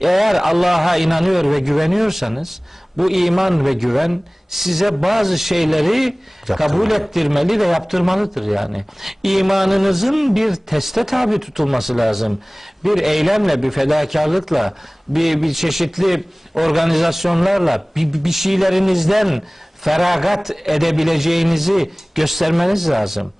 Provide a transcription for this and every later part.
Eğer Allah'a inanıyor ve güveniyorsanız bu iman ve güven size bazı şeyleri kabul ettirmeli ve yaptırmalıdır yani. İmanınızın bir teste tabi tutulması lazım. Bir eylemle, bir fedakarlıkla, bir, bir çeşitli organizasyonlarla, bir, bir şeylerinizden feragat edebileceğinizi göstermeniz lazım.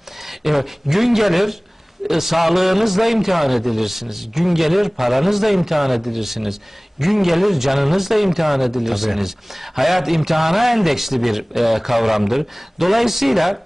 E, gün gelir e, sağlığınızla imtihan edilirsiniz. Gün gelir paranızla imtihan edilirsiniz. Gün gelir canınızla imtihan edilirsiniz. Hayat imtihana endeksli bir e, kavramdır. Dolayısıyla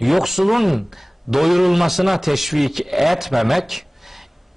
yoksulun doyurulmasına teşvik etmemek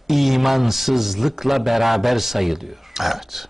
imansızlıkla beraber sayılıyor. Evet.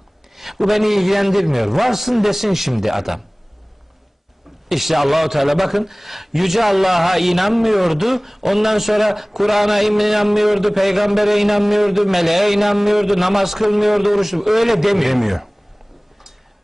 Bu beni ilgilendirmiyor. Varsın desin şimdi adam. İşte Allahu Teala bakın yüce Allah'a inanmıyordu. Ondan sonra Kur'an'a inanmıyordu, peygambere inanmıyordu, meleğe inanmıyordu, namaz kılmıyordu, oruç öyle demiyor. Demiyor.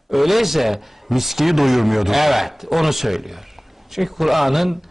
Öyleyse Miskini doyurmuyordu. evet onu söylüyor. Çünkü Kur'an'ın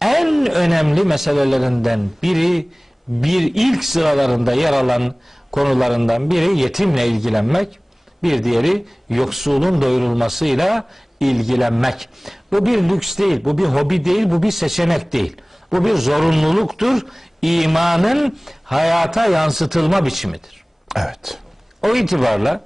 en önemli meselelerinden biri bir ilk sıralarında yer alan konularından biri yetimle ilgilenmek, bir diğeri yoksulun doyurulmasıyla ilgilenmek. Bu bir lüks değil, bu bir hobi değil, bu bir seçenek değil. Bu bir zorunluluktur. İmanın hayata yansıtılma biçimidir. Evet. O itibarla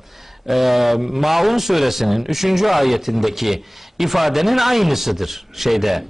e, Maun suresinin 3. ayetindeki ifadenin aynısıdır şeyde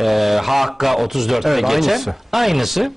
e, Hakka 34'te Evet, geçen aynısı. aynısı.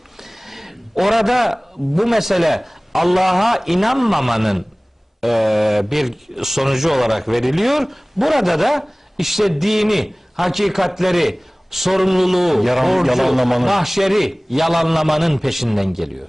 Orada bu mesele Allah'a inanmamanın e, bir sonucu olarak veriliyor. Burada da işte dini, hakikatleri, sorumluluğu, Yalan- borcu, yalanlamanın. mahşeri yalanlamanın peşinden geliyor.